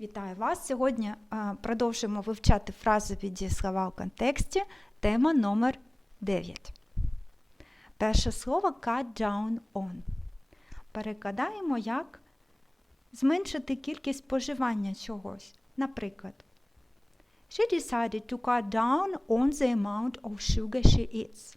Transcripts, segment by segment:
Вітаю вас! Сьогодні е, продовжуємо вивчати фразові дієслова у контексті. Тема номер 9. Перше слово cut down on. Перекладаємо як зменшити кількість споживання чогось. Наприклад, She decided to cut down on the amount of sugar she eats.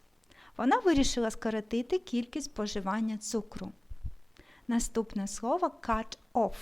Вона вирішила скоротити кількість споживання цукру. Наступне слово cut off.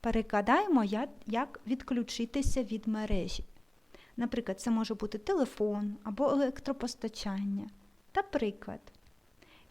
Перекладаємо як, відключитися від мережі. Наприклад, це може бути телефон або електропостачання. Та приклад.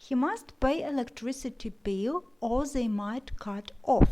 He must pay electricity bill or they might cut off.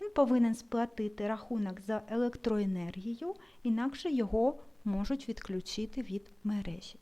Він повинен сплатити рахунок за електроенергію, інакше його можуть відключити від мережі.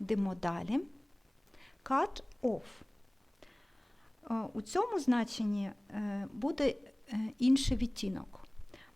Йдемо далі. Cut off. Е, У цьому значенні е, буде е, інший відтінок.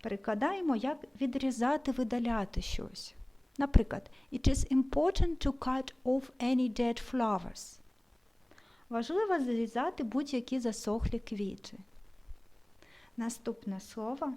Перекладаємо, як відрізати, видаляти щось. Наприклад, it is important to cut off any dead flowers. Важливо зрізати будь-які засохлі квіти. Наступне слово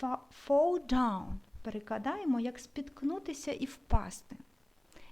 fa- fall down. Перекладаємо, як спіткнутися і впасти.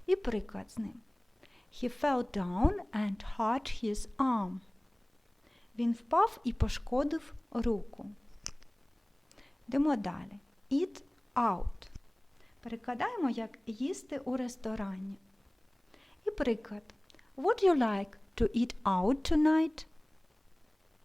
І приклад з ним. He fell down and hurt his arm. Він впав і пошкодив руку. Йдемо далі. Eat out. Перекладаємо як їсти у ресторані. І приклад. Would you like to eat out tonight?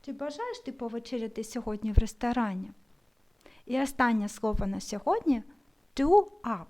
Чи бажаєш ти повечеряти сьогодні в ресторані? І останнє слово на сьогодні do up.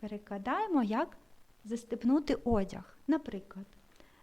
Перекладаємо як застебнути одяг, наприклад,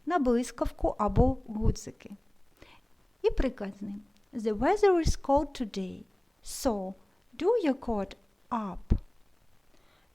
на блискавку або гудзики. І приклад з ним. The weather is cold today, so do your coat up.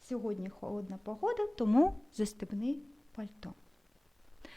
Сьогодні холодна погода, тому застебни пальто.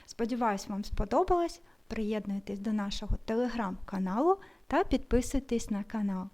Сподіваюсь, вам сподобалось. Приєднуйтесь до нашого телеграм-каналу та підписуйтесь на канал.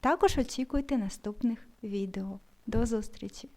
Також очікуйте наступних відео. До зустрічі!